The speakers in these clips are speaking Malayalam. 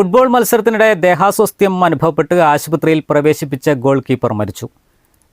football മത്സരത്തിനിടെ ദേഹാസ്വാസ്ഥ്യം അനുഭവപ്പെട്ട് ആശുപത്രിയിൽ പ്രവേശിപ്പിച്ച ഗോൾ കീപ്പർ മരിച്ചു.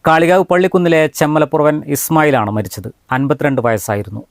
കാളികാവ് പള്ളിക്കുന്നിലെ ചെമ്മലപ്പുറവൻ ഇസ്മായിലാണ് മരിച്ചത്. അൻപത്തിരണ്ട് വയസ്സായിരുന്നു.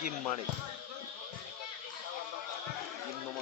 ജിമ്മാണ് ജിമ്മ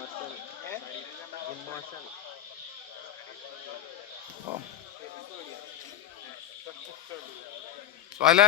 سؤال؟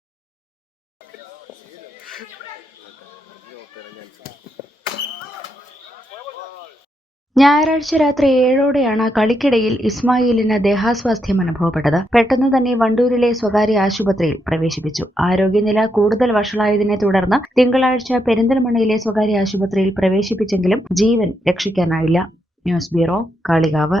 ഞായറാഴ്ച രാത്രി ഏഴോടെയാണ് കളിക്കിടയിൽ ഇസ്മായിലിന് ദേഹാസ്വാസ്ഥ്യം അനുഭവപ്പെട്ടത്. പെട്ടെന്ന് തന്നെ വണ്ടൂരിലെ സ്വകാര്യ ആശുപത്രിയിൽ പ്രവേശിപ്പിച്ചു. ആരോഗ്യനില കൂടുതൽ വഷളായതിനെ തുടർന്ന് തിങ്കളാഴ്ച പെരിന്തൽമണ്ണയിലെ സ്വകാര്യ ആശുപത്രിയിൽ പ്രവേശിപ്പിച്ചെങ്കിലും ജീവൻ രക്ഷിക്കാനായില്ല. News bureau Kalikavu.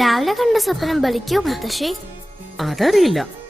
രാവിലെ കണ്ട സ്വപ്നം ബലിക്കോ മുത്തശ്ശി? അതറിയില്ല.